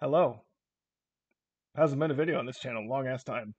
Hello. Hasn't been a video on this channel long ass time.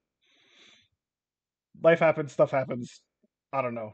Life happens, stuff happens. I don't know.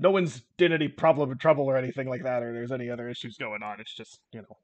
No one's in any problem or trouble or anything like that, or there's any other issues going on. It's just, you know,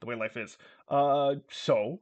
the way life is. Uh, so,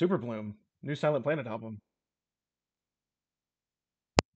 Superbloom, new Silent Planet album.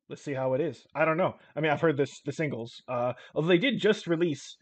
Let's see how it is. I don't know. I mean, I've heard this the singles. Uh, although they did just release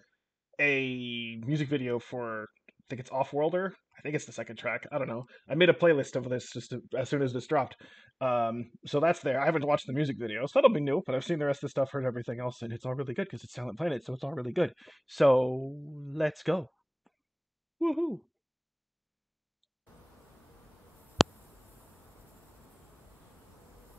a music video for, think it's Offworlder. I think it's the second track. I don't know. I made a playlist of this just to, as soon as this dropped. Um, so that's there. I haven't watched the music video, so that'll be new. But I've seen the rest of the stuff, heard everything else, and it's all really good because it's Silent Planet, so it's all really good. So let's go. Woohoo!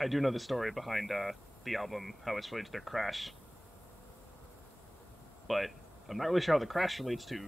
I do know the story behind uh, the album, how it's related to their crash. But I'm not really sure how the crash relates to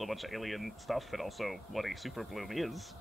a bunch of alien stuff and also what a super bloom is.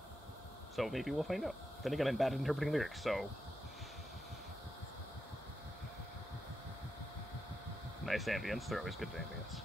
So maybe we'll find out. Then again, I'm bad at interpreting lyrics, so. Nice ambience. They're always good ambience.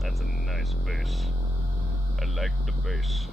That's a nice bass. I like the bass.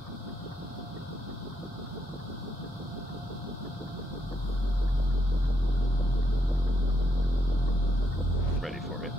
Ready for it.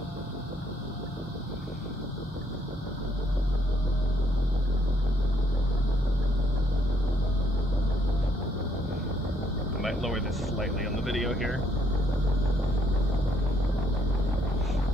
I might lower this slightly on the video here.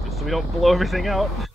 Just so we don't blow everything out.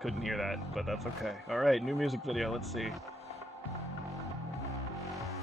Couldn't hear that, but that's okay. Alright, new music video, let's see.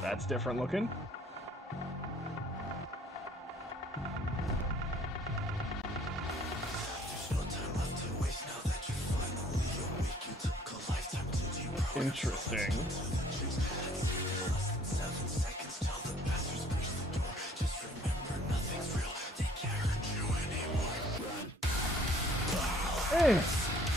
That's different looking. Interesting.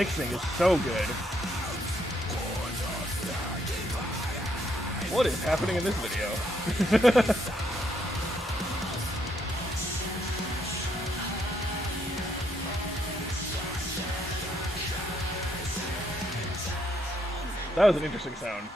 Mixing is so good. What is happening in this video? that was an interesting sound.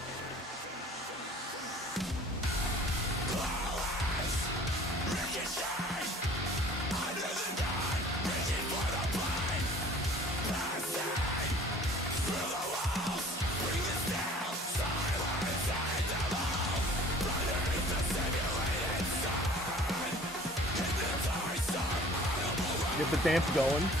Going.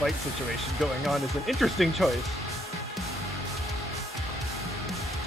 Fight situation going on is an interesting choice.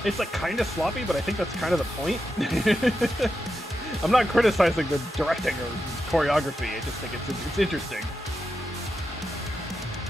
It's like kind of sloppy, but I think that's kind of the point. I'm not criticizing the directing or choreography. I just think it's it's interesting.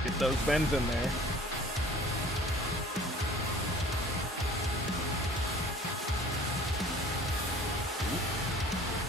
Get those bends in there.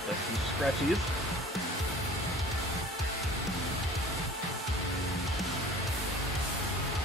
That's some scratchies.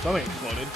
Something exploded.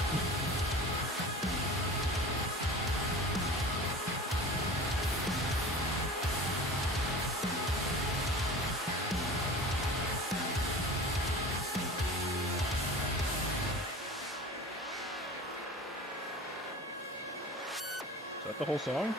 Is that the whole song?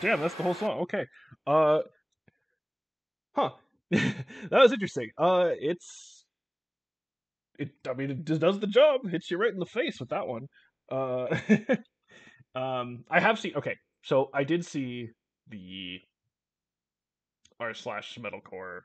Damn, that's the whole song. Okay. Uh, huh. that was interesting. Uh, it's it. I mean, it just does the job. Hits you right in the face with that one. Uh, um, I have seen. Okay, so I did see the r slash metalcore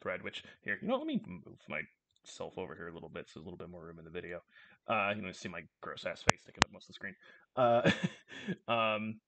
thread. Which here, you know, let me move myself over here a little bit so there's a little bit more room in the video. Uh, you know, see my gross ass face taking up most of the screen. Uh, um,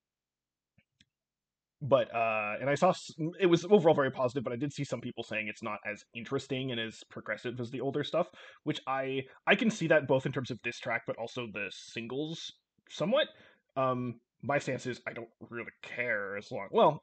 but uh and i saw it was overall very positive but i did see some people saying it's not as interesting and as progressive as the older stuff which i i can see that both in terms of this track but also the singles somewhat. Um my stance is i don't really care as long well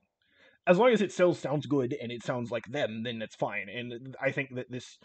as long as it still sounds good and it sounds like them then it's fine and i think that this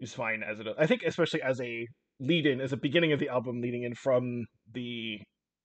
is fine as it i think especially as a lead in as a beginning of the album leading in from the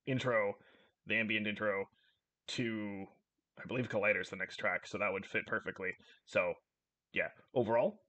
intro the ambient intro to I believe Collider's the next track, so that would fit perfectly. So, yeah, overall,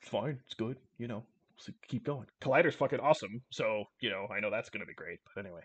it's fine. It's good. You know, so keep going. Collider's fucking awesome, so you know I know that's gonna be great. But anyway.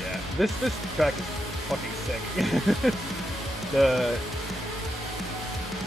Yeah, this this track is fucking sick. the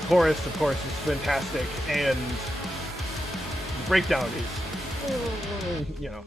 chorus, of course, is fantastic, and the breakdown is, you know.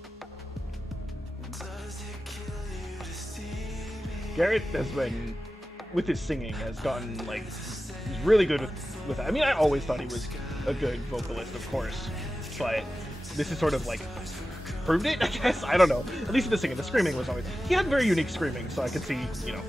Garrett has been, with his singing, has gotten, like, he's really good with, with that. I mean, I always thought he was a good vocalist, of course, but this is sort of, like, proved it, I guess. I don't know. At least in the singing. The screaming was always... He had very unique screaming, so I could see, you know...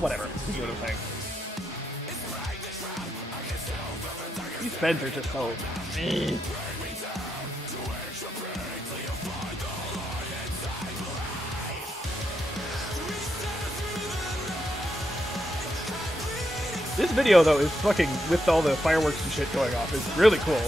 Whatever. You know what I'm saying. These bends are just so... This video, though, is fucking, with all the fireworks and shit going off, is really cool.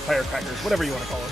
Firecrackers, whatever you want to call it.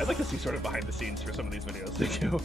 I'd like to see sort of behind the scenes for some of these videos they do.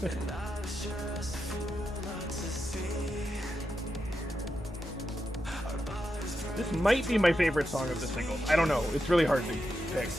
this might be my favorite song of the single. I don't know. It's really hard to pick.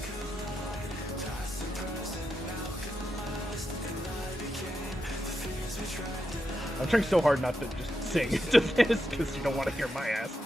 I'm trying so hard not to just sing to this because you don't want to hear my ass.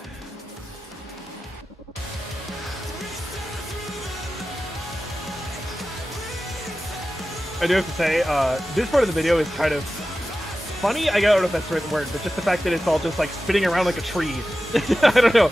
I do have to say, uh, this part of the video is kind of funny. I don't know if that's the right word, but just the fact that it's all just like spinning around like a tree. I don't know.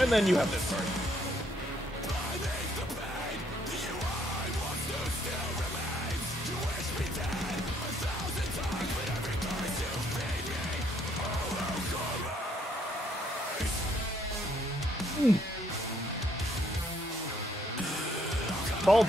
and then you have this part.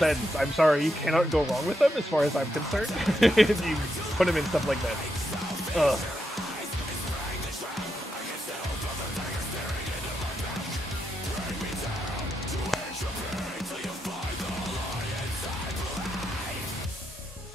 I'm sorry, you cannot go wrong with them as far as I'm concerned. if you put them in stuff like that. Ugh.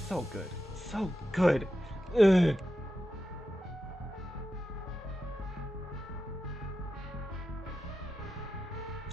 So good. So good. Ugh.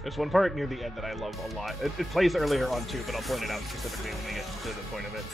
There's one part near the end that I love a lot. It, it, plays earlier on too, but I'll point it out specifically when we get to the point of it.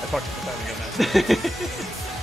I fucked up the timing on that.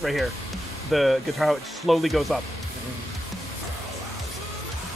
right here. The guitar, how it slowly goes up.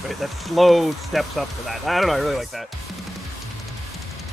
Right, that slow steps up to that. I don't know, I really like that.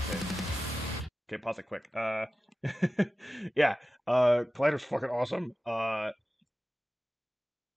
Okay, okay pause it quick. Uh, yeah, Uh, Collider's fucking awesome. Uh,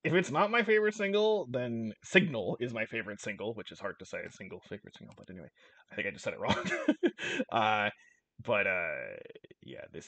if it's not my favorite single, then Signal is my favorite single, which is hard to say a single favorite single, but anyway, I think I just said it wrong. uh, but uh, yeah, this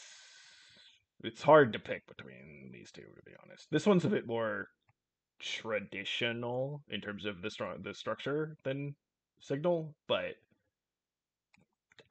it's hard to pick between these two, to be honest. This one's a bit more traditional in terms of the strong the structure than Signal, but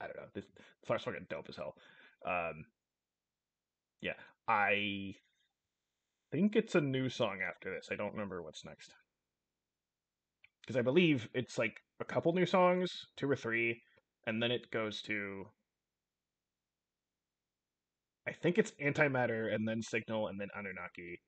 I don't know. This song's fucking dope as hell. Um, yeah, I think it's a new song after this. I don't remember what's next. Because I believe it's like a couple new songs, two or three, and then it goes to. I think it's Antimatter and then Signal and then Anunnaki,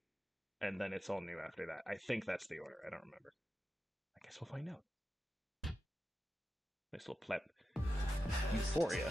and then it's all new after that. I think that's the order. I don't remember. I guess we'll find out. Nice little pleb. Euphoria.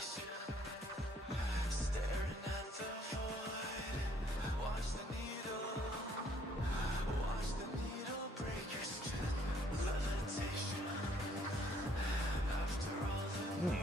Hmm.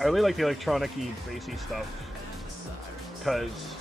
I really like the electronic-y, bassy stuff, because...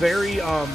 very um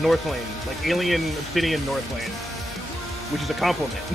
Northlane, like Alien Obsidian Northlane, which is a compliment.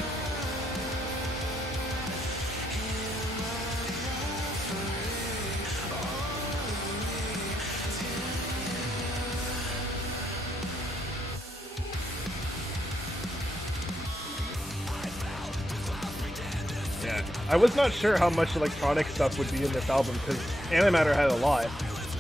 yeah, I was not sure how much electronic stuff would be in this album because Antimatter had a lot.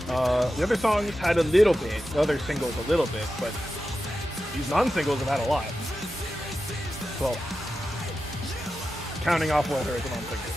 Uh, the other songs had a little bit, the other singles a little bit, but these non-singles have had a lot. Well, counting Offworlder as a non-single.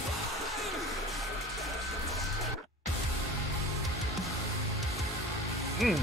Hmm.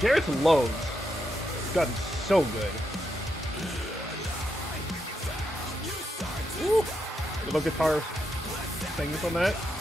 Garrett's lows. It's gotten so good. Woo. Little guitar things on that.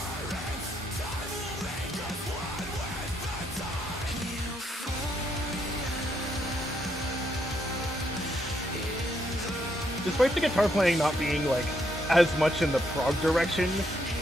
Despite the guitar playing not being like as much in the prog direction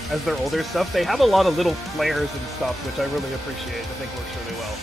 as their older stuff, they have a lot of little flares and stuff, which I really appreciate. I think works really well.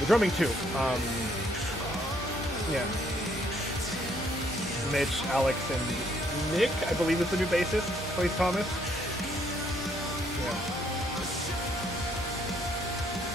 The drumming too. Um, yeah. Mitch, Alex, and Nick, I believe is the new bassist, plays Thomas. Yeah.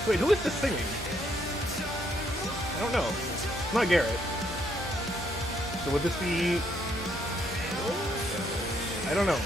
Wait, who is this singing? I don't know. It's not Garrett. So would this be... I don't know.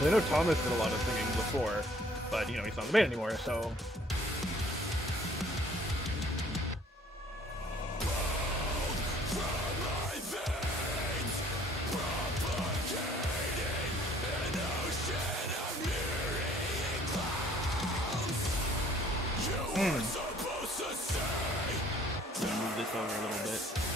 I know Thomas did a lot of singing before, but, you know, he's not the band anymore, so...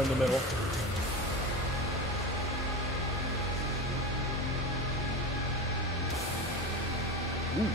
More in the middle. Ooh.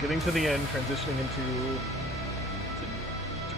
Getting to the end, transitioning into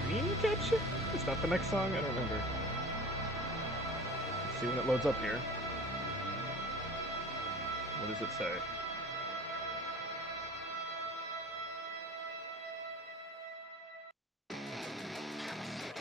Dreamcatcher? Is that the next song? I don't remember. Let's see when it loads up here. What does it say?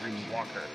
Dreamwalker.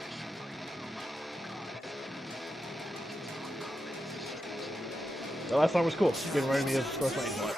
The last song was cool. It reminded me of Lane a.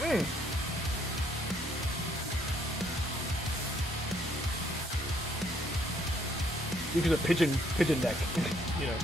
Hmm. Because a pigeon pigeon neck, you know.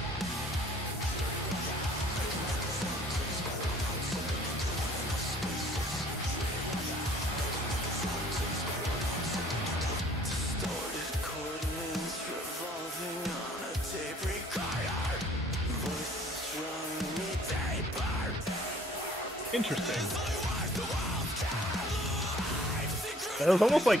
Was almost like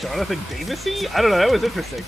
Jonathan Davisy? I don't know, that was interesting.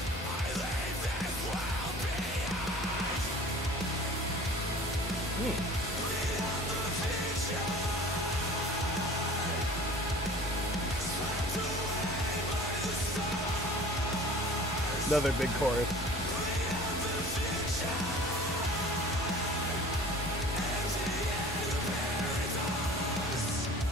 Hmm. Another big chorus.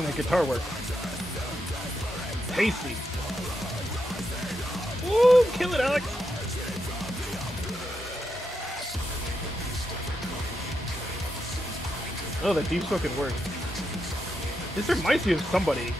Mmm, that guitar work. Tasty. Woo, kill it, Alex. Oh, that deep spoken word. This reminds me of somebody.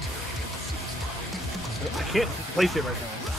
I can't place it right now.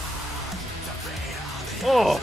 Oh!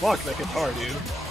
Fuck that guitar, dude.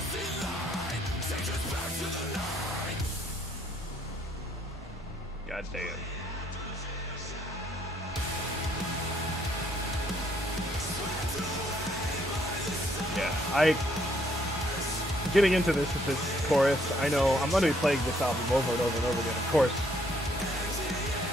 Getting into this with this chorus, I know I'm gonna be playing this album over and over and over again, of course.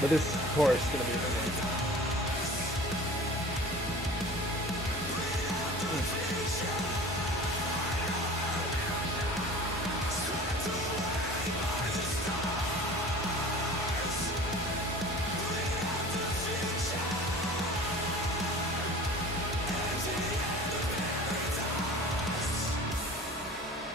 But this chorus is gonna be amazing.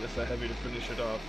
Give us a heavy to finish it off.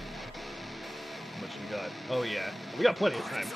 How much we got? Oh yeah, we got plenty of time.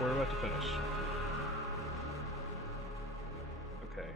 We're about to finish. Okay.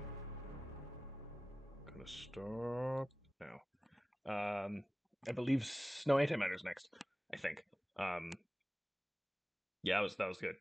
Gonna stop now. Um, I believe Snow Antimatter's next. I think. Um, yeah, that was that was good.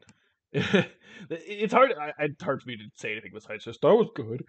it's hard. I, it's hard for me to say anything besides just that was good,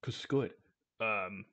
because it's good. Um,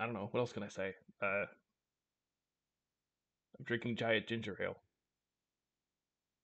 I don't know what else can I say. Uh, I'm drinking giant ginger ale.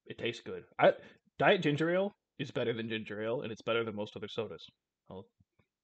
It tastes good. I diet ginger ale is better than ginger ale, and it's better than most other sodas. I'll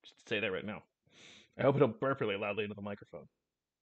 just say that right now. I hope I don't burp really loudly into the microphone,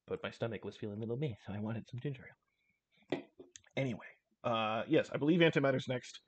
but my stomach was feeling a little me, so I wanted some ginger ale. Anyway, uh, yes, I believe antimatter's next.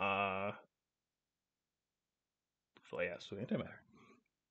Uh, so yeah, so antimatter.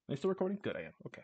Am I still recording? Good, I am. Okay.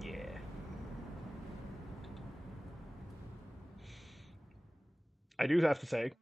Yeah. I do have to say,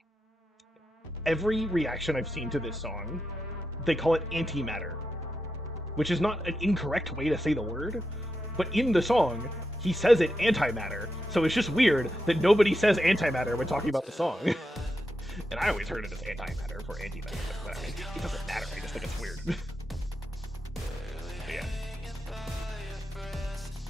every reaction I've seen to this song, they call it antimatter, which is not an incorrect way to say the word, but in the song, he says it antimatter, so it's just weird that nobody says antimatter when talking about the song. and I always heard it as antimatter for antimatter, but I it doesn't matter, I just think it's weird. Yeah.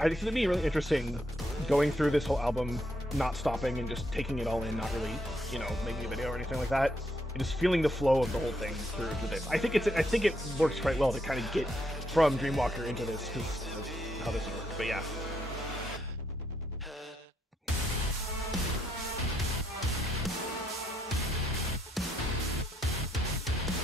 I think gonna be really interesting going through this whole album not stopping and just taking it all in, not really, you know, making a video or anything like that. Just feeling the flow of the whole thing through to this. I think it's I think it works quite well to kind of get from Dreamwalker into this because how this works. But yeah.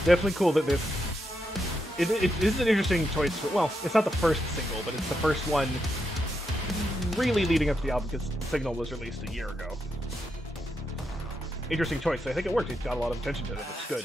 Definitely cool that this it, it, it is an interesting choice. For, well, it's not the first single, but it's the first one really leading up to the album because Signal was released a year ago. Interesting choice. I think it worked. It got a lot of attention to it. It's good.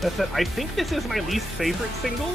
That's it. I think this is my least favorite single,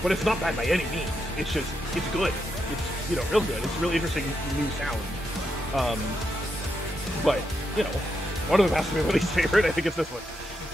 but it's not bad by any means. It's just, it's good. It's, you know, real good. It's a really interesting new sound. Um, but, you know, one of them has to be my least favorite. I think it's this one.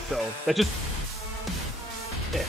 So, that just, eh.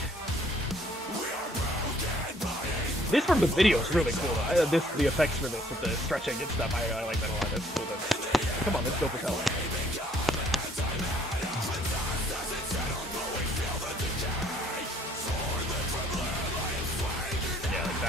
This from the video is really cool. I, this the effects for this with the stretching and stuff. I, I like that a lot. That's cool. That's, come on, that's dope as hell.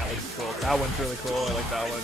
That one's cool. That one's really cool. I like that one.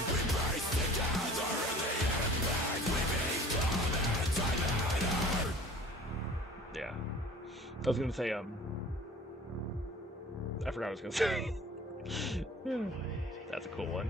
Yeah. I was gonna say, um, I forgot what I was gonna say. That's a cool one.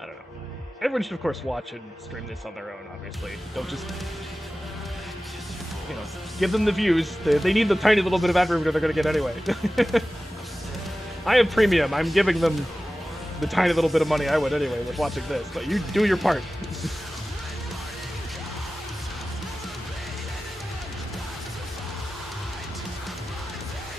I don't know. Everyone should, of course, watch and stream this on their own, obviously. Don't just, you know, give them the views. They, they need the tiny little bit of ad revenue they're to get anyway. I have premium. I'm giving them the tiny little bit of money I would anyway with watching this. But you do your part.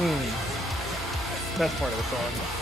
Mm. Best part of the song.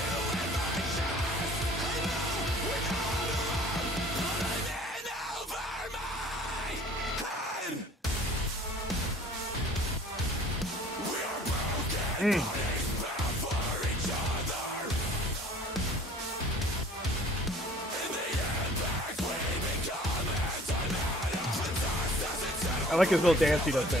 Little dance he does there.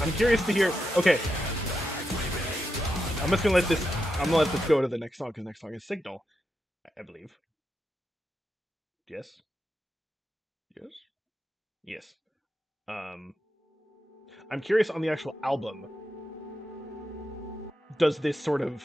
I'm curious to hear. Okay, I'm just gonna let this. I'm gonna let this go to the next song because next song is Signal, I believe. Yes. Yes. Yes. Um, I'm curious on the actual album. Does this sort of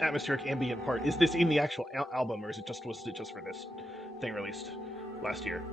atmospheric ambient part is this in the actual al- album or is it just was it just for this thing released last year?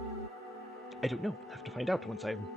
I don't know. I have to find out once I'm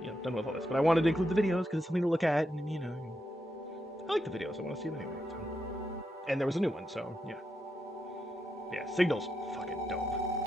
you know done with all this. But I wanted to include the videos because it's something to look at and you know I like the videos. I want to see them anyway. So. And there was a new one, so yeah. Yeah, Signal's fucking dope.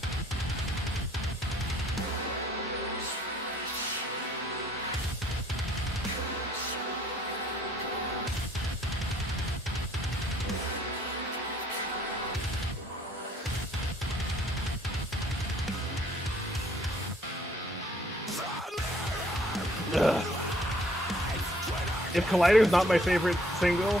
If is not my favorite single,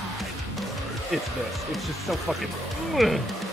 it's this. It's just so fucking.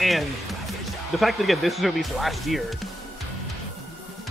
And the fact that again this was released last year,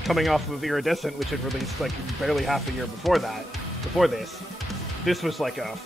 coming off of Iridescent, which had released like barely half a year before that, before this, this was like a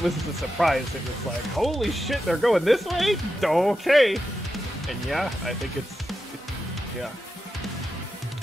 this is a surprise. It was like, holy shit, they're going this way? Okay. And yeah, I think it's, it, yeah.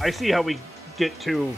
I see how we get to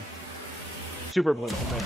Superbloom there.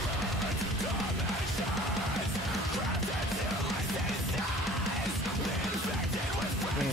Oh,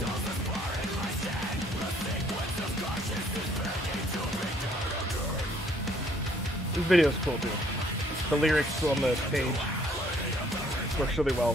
this video is cool too. The lyrics on the page works really well.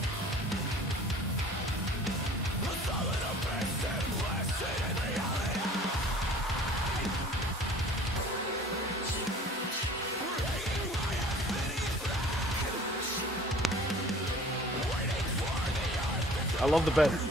I love the bends.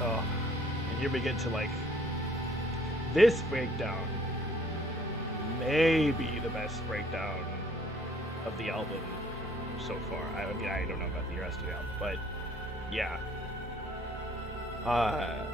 Oh, and here we get to like this breakdown. Maybe the best breakdown of the album so far. I mean, I don't know about the rest of the album, but yeah. Uh,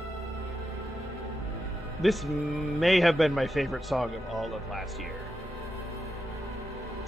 this may have been my favorite song of all of last year.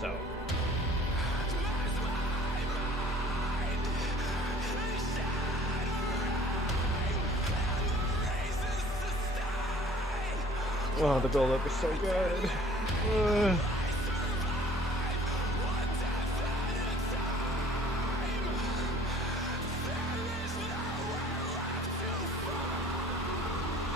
So. Oh, the build-up is so good. Uh.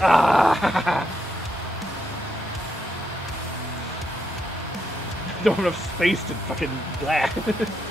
Don't have space to fucking blah.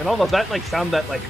and all of that like sound that like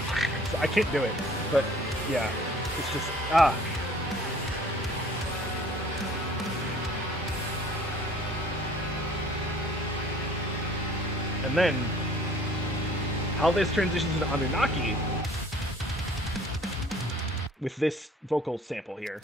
I can't do it, but yeah, it's just ah. And then how this transitions into Anunnaki with this vocal sample here.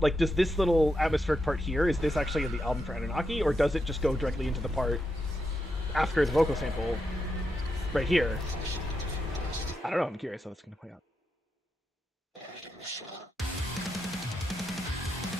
Like, does this little atmospheric part here, is this actually in the album for Anunnaki, or does it just go directly into the part after the vocal sample right here? I don't know, I'm curious how that's going to play out.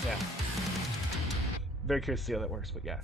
Yeah. Very curious to see how that works, but yeah.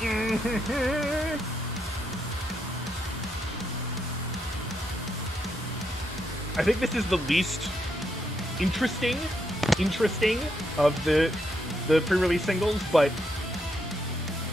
I think this is the least interesting, interesting of the the pre-release singles, but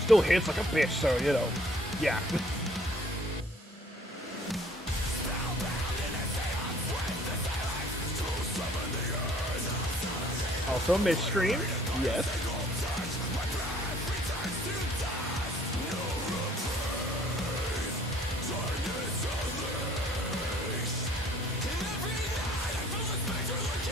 still hits like a bitch. So you know, yeah. also midstream, yes.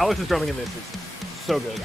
Alex's drumming in this is so good.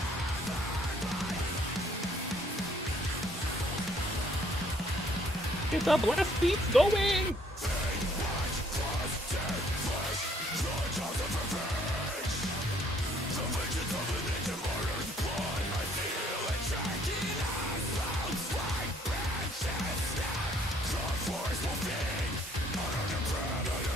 Get the blast beats going!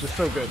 Just so good.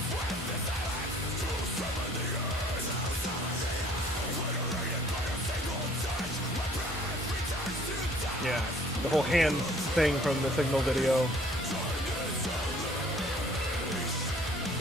Yeah, the whole hand thing from the Signal video.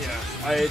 Yeah, I.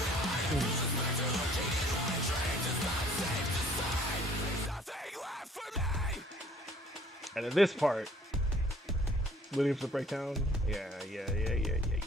And in this part, to the breakdown, yeah, yeah, yeah, yeah, yeah,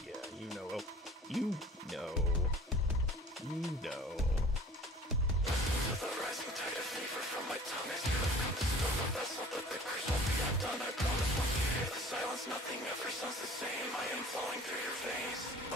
I am flowing through your veins. I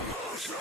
am ocean.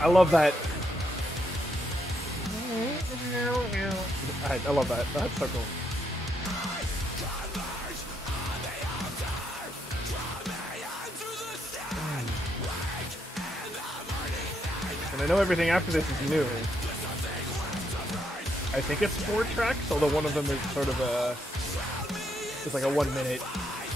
I love that. I love that. That's so cool. I know everything after this is new. I think it's four tracks, although one of them is sort of a... It's like a one minute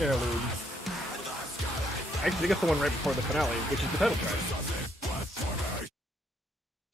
interlude. I actually think it's the one right before the finale, which is the title track.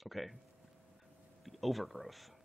Okay. The overgrowth.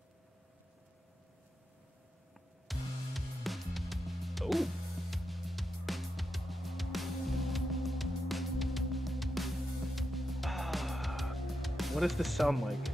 What does this sound like?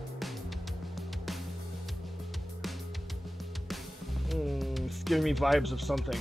Hmm, it's giving me vibes of something.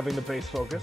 Having the bass focus.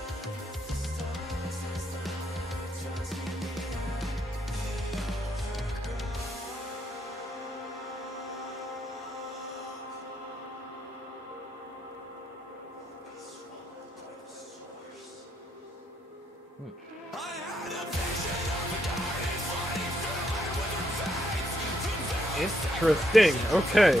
Interesting. Okay.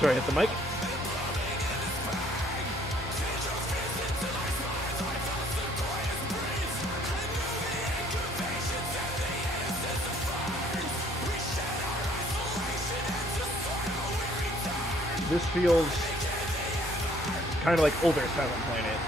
Sorry, hit the mic. This feels kind of like older Silent Planet.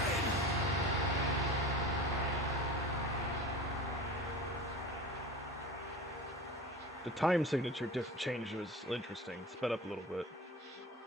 The time signature diff- change was interesting. Sped up a little bit.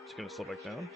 Just gonna slow back down.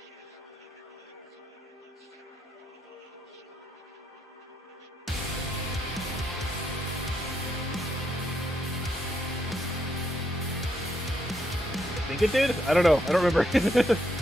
I think it did. I don't know. I don't remember.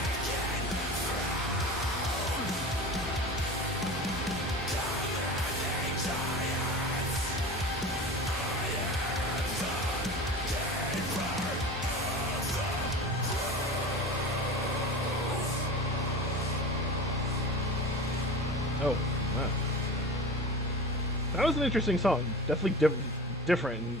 interesting song. Definitely diff- different and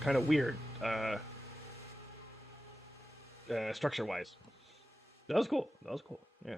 kind of weird, uh, uh, structure-wise. That was cool. That was cool. Yeah.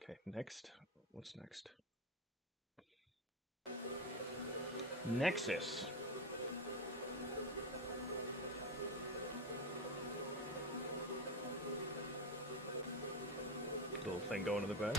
Okay, next. What's next? Nexus. Little thing going in the back.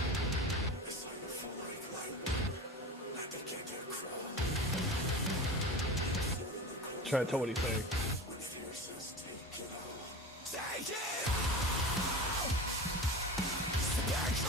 Trying to tell what he's saying.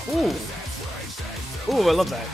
Ooh. Ooh, I love that.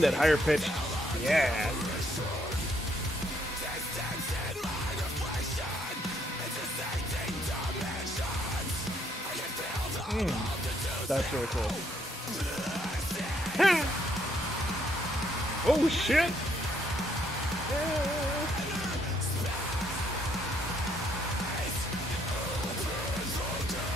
That higher pitch. Yeah. Mm, that's really cool. oh shit!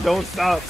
Don't stop.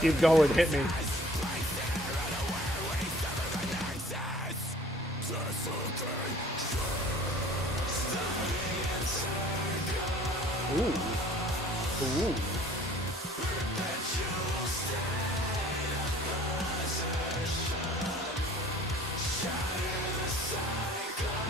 Keep going, hit me. Ooh. Ooh.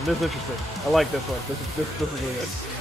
This is interesting. I like this one. This is this this is really good.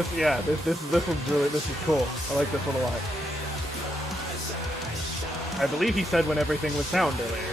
This, yeah, this, this, this one's really, this is cool. I like this one a lot. I believe he said when everything was sound earlier.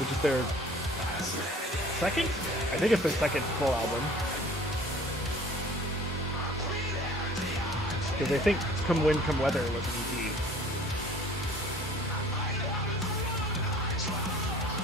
Which is their second? I think it's their second full album. Because I think Come Wind, Come Weather was an EP.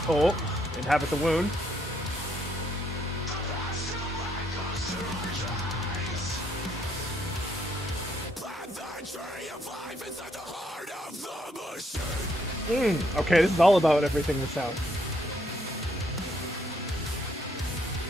Oh, inhabit the wound. Okay, this is all about everything with sound.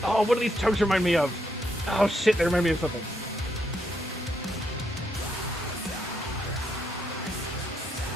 Oh, what do these tugs remind me of? Oh shit, they remind me of something.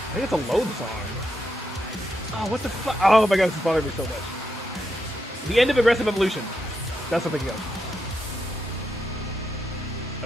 I think it's a Loathe song. Oh, what the fuck? Oh my god, this is bothering me so much. The end of Aggressive Evolution. That's what I'm.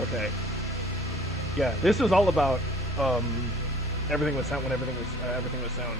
Okay. Yeah, this was all about um, everything was sound when everything was uh, everything was sound.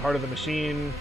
Heart of the Machine,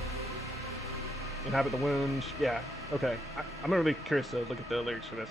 Inhabit the Wound. Yeah, okay. I, I'm really curious to look at the lyrics for this.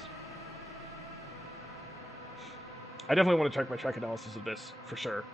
I definitely want to check my track analysis of this for sure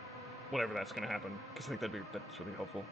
whenever that's going to happen, because I think that'd be that's really helpful.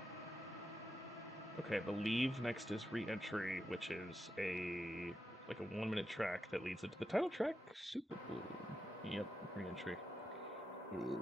Okay, the leave next is re-entry, which is a like a one-minute track that leads into the title track. Super Blue. Yep, re-entry.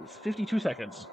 Is 52 seconds.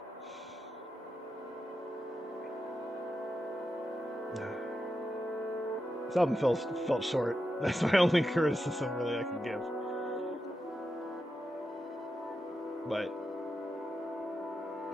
This album felt felt short. That's my only criticism really I can give. But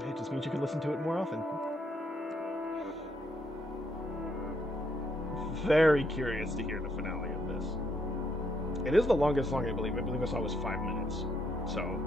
it just means you can listen to it more often. Very curious to hear the finale of this. It is the longest song, I believe. I believe I saw was five minutes. So,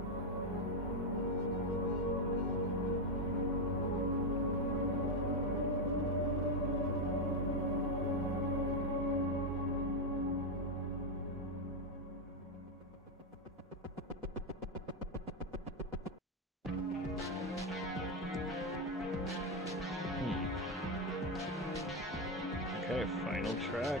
track.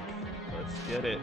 Let's get it.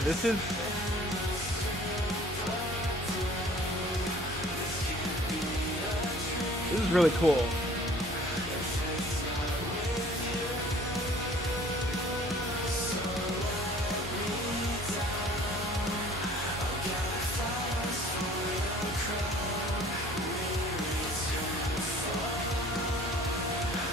Yeah, this is... This is really cool.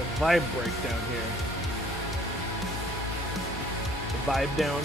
A vibe breakdown here. The vibe down.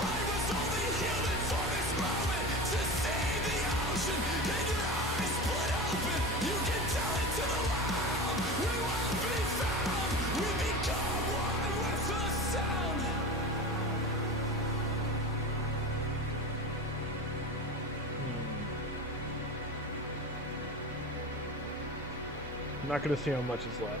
Not going to see how much is left.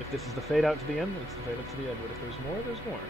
If this is the fade out to the end, it's the fade out to the end. But if there's more, there's more.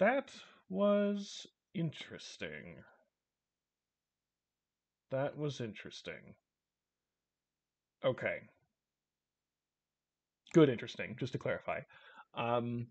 That was interesting. That was interesting. Okay. Good interesting, just to clarify. Um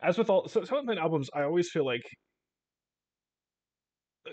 as with all so some of my albums, I always feel like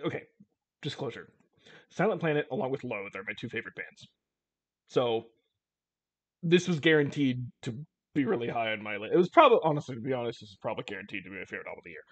okay, disclosure. Silent Planet along with Loathe are my two favorite bands. So this was guaranteed to be really high on my list. It was probably honestly to be honest, this is probably guaranteed to be my favorite album of the year.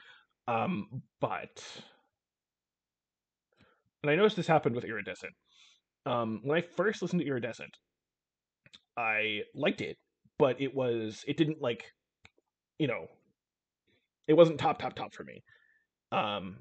Um but and I noticed this happened with Iridescent. Um, when I first listened to Iridescent, I liked it, but it was it didn't like, you know, it wasn't top top top for me. Um,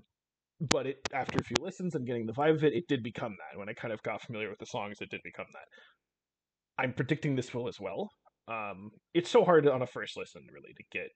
but it after a few listens and getting the vibe of it, it did become that. When I kind of got familiar with the songs, it did become that. I'm predicting this will as well. Um, it's so hard on a first listen really to get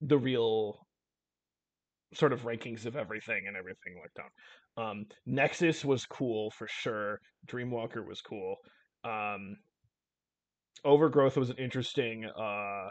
the real sort of rankings of everything and everything like that. Um, Nexus was cool for sure. Dreamwalker was cool. Um, Overgrowth was an interesting uh,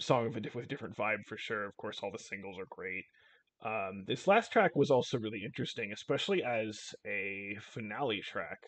song of a diff- with different vibe for sure. Of course, all the singles are great. Um, this last track was also really interesting, especially as a finale track,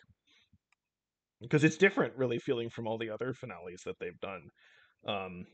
because it's different, really feeling from all the other finales that they've done. Um,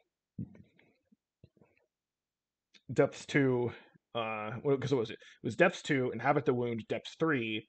Depths two, uh, because what was it? It was Depths two, Inhabit the Wound, Depths three,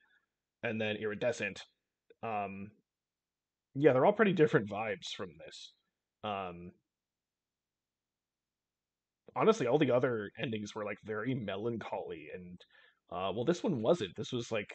and then Iridescent. Um, yeah, they're all pretty different vibes from this. Um, honestly, all the other endings were like very melancholy, and uh, well, this one wasn't. This was like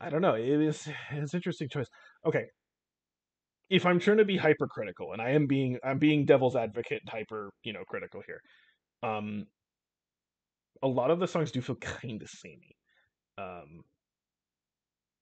I don't know. It is it's interesting choice. Okay, if I'm trying to be hypercritical, and I am being I'm being devil's advocate, hyper you know critical here. Um, a lot of the songs do feel kind of samey. Um,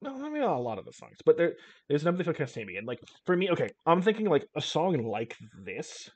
no, I mean a lot of the songs, but there there's enough that feel kind of samey. And like for me, okay, I'm thinking like a song like this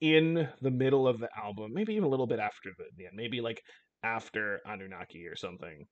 in the middle of the album, maybe even a little bit after the, the end, maybe like after Anunnaki or something,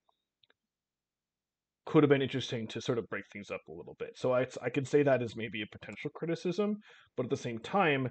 could have been interesting to sort of break things up a little bit. So I I could say that as maybe a potential criticism, but at the same time,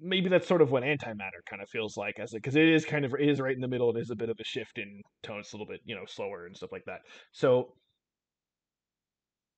maybe that's sort of what antimatter kind of feels like as because it is kind of it is right in the middle. It is a bit of a shift in tone. It's a little bit you know slower and stuff like that. So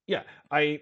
yeah, I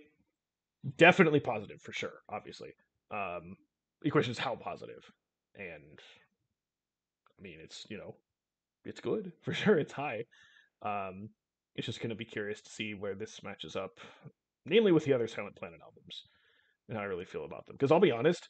definitely positive for sure. Obviously, um, the question is how positive, and I mean it's you know it's good for sure. It's high. Um, it's just going to be curious to see where this matches up, namely with the other Silent Planet albums, and how I really feel about them. Because I'll be honest,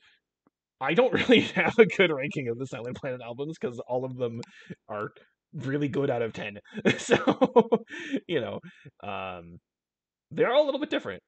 I don't really have a good ranking of the Silent Planet albums because all of them are really good out of 10. so, you know, um, they're all a little bit different,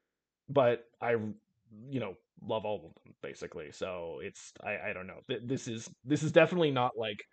but I, you know, love all of them basically. So it's, I, I don't know. This is, this is definitely not like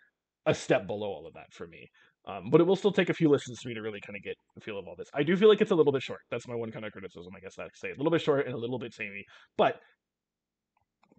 a step below all of that for me. Um, but it will still take a few listens for me to really kind of get the feel of all this. I do feel like it's a little bit short. That's my one kind of criticism, I guess I could say. A little bit short and a little bit samey. But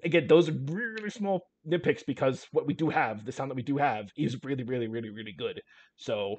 again, those are really small nitpicks because what we do have, the sound that we do have, is really, really, really, really good. So,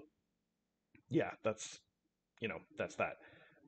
yeah, that's you know, that's that.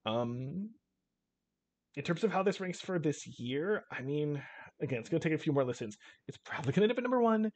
Um, in terms of how this ranks for this year, I mean, again, it's gonna take a few more listens. It's probably gonna end up at number one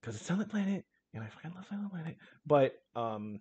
because it's Silent Planet, and I fucking love Silent Planet. But um,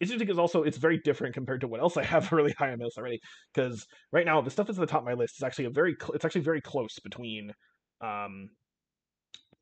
it's interesting because also it's very different compared to what else I have really high on my list already. Because right now the stuff that's at the top of my list is actually a very cl- it's actually very close between um,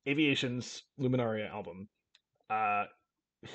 Aviation's Luminaria album, uh,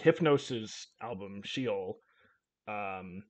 Hypno5e album Sheol, um,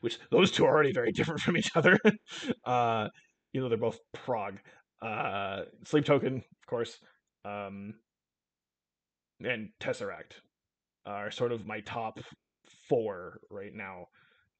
which those two are already very different from each other. uh, you know they're both prog. Uh, Sleep Token, of course, um, and Tesseract are sort of my top four right now.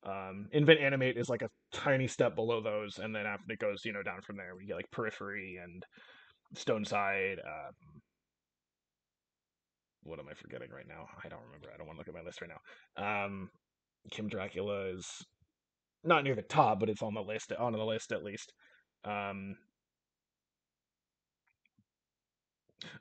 Um, Invent Animate is like a tiny step below those, and then after it goes, you know, down from there, we get like Periphery and Stoneside. Um, what am I forgetting right now? I don't remember. I don't want to look at my list right now. Um, Kim Dracula is not near the top, but it's on the list, on the list at least. Um,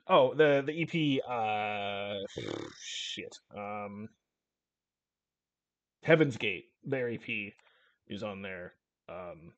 Oh, the the EP. Uh, shit. Um, Heaven's Gate. Their EP is on there. Um,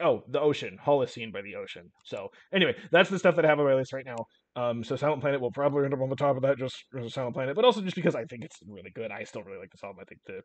oh, the ocean. Holocene by the ocean. So anyway, that's the stuff that I have on my list right now. Um, so Silent Planet will probably end up on the top of that, just as Silent Planet, but also just because I think it's really good. I still really like this album. I think the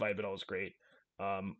vibe it all is great. Um,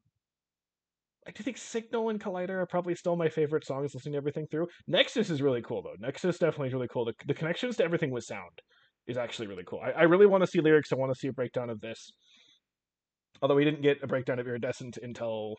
I do think Signal and Collider are probably still my favorite songs listening to everything through. Nexus is really cool though. Nexus definitely is really cool. The, the connections to everything with sound is actually really cool. I, I really want to see lyrics. I want to see a breakdown of this. Although we didn't get a breakdown of Iridescent until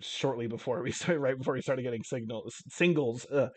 shortly before we started, right before we started getting signals singles uh,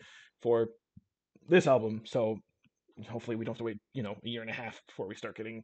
for this album. So hopefully we don't have to wait, you know, a year and a half before we start getting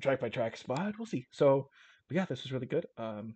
track by tracks. But we'll see. So, but yeah, this was really good. Um,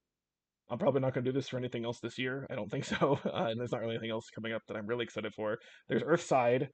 I'm probably not going to do this for anything else this year. I don't think so. Uh, and there's not really anything else coming up that I'm really excited for. There's Earthside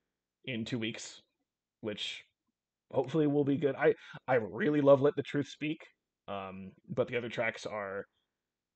in two weeks, which hopefully will be good. I I really love Let the Truth Speak, um, but the other tracks are.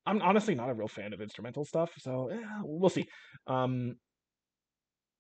I'm honestly not a real fan of instrumental stuff, so eh, we'll see. Um,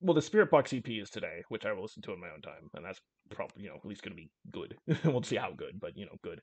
well, the Spiritbox EP is today, which I will listen to in my own time, and that's probably you know at least going to be good. we'll see how good, but you know good.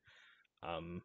Um,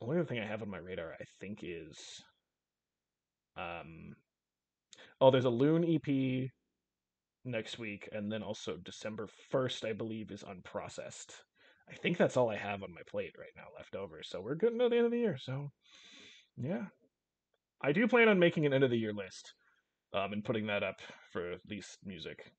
one other thing I have on my radar, I think, is um, oh, there's a Loon EP next week, and then also December first, I believe, is unprocessed. I think that's all I have on my plate right now left over. So we're good until the end of the year. So yeah, I do plan on making an end of the year list um, and putting that up for least music.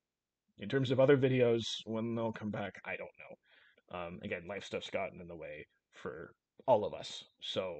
In terms of other videos, when they'll come back, I don't know. Um, again, life stuff's gotten in the way for all of us. So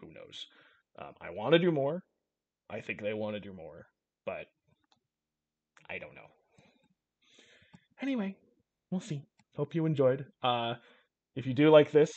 who knows? Um, I want to do more. I think they want to do more, but I don't know. Anyway, we'll see. Hope you enjoyed. Uh, if you do like this,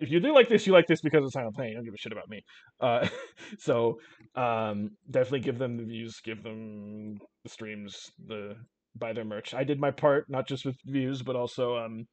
if you do like this, you like this because of Silent Planet. You don't give a shit about me. Uh, so um, definitely give them the views, give them the streams, the buy their merch. I did my part, not just with views, but also um,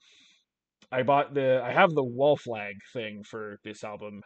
I bought the I have the wall flag thing for this album.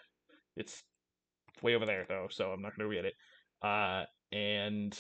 It's way over there though, so I'm not gonna read it. Uh, and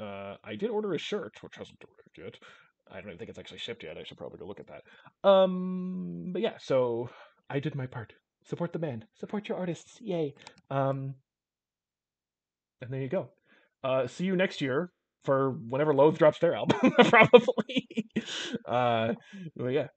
uh, I did order a shirt, which hasn't arrived yet. I don't even think it's actually shipped yet. I should probably go look at that. Um, but yeah, so I did my part. Support the band. Support your artists. Yay. Um, and there you go. Uh, see you next year for whenever Loathe drops their album, probably. uh, well, yeah.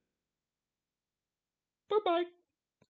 Bye bye.